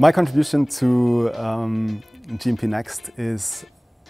My contribution to um, GMP Next is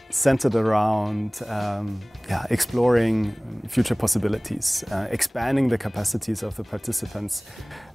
centered around um, yeah, exploring future possibilities, uh, expanding the capacities of the participants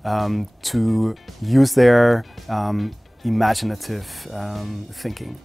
um, to use their um, imaginative um, thinking.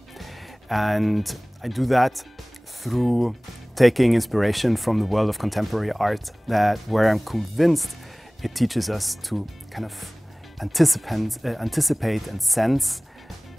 And I do that through taking inspiration from the world of contemporary art that where I'm convinced it teaches us to kind of anticipate, uh, anticipate and sense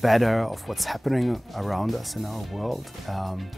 better of what's happening around us in our world, um,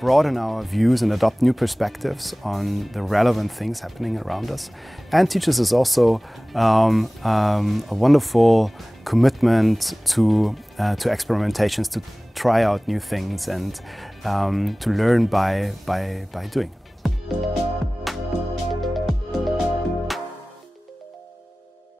broaden our views and adopt new perspectives on the relevant things happening around us, and teaches us also um, um, a wonderful commitment to, uh, to experimentations, to try out new things and um, to learn by, by, by doing.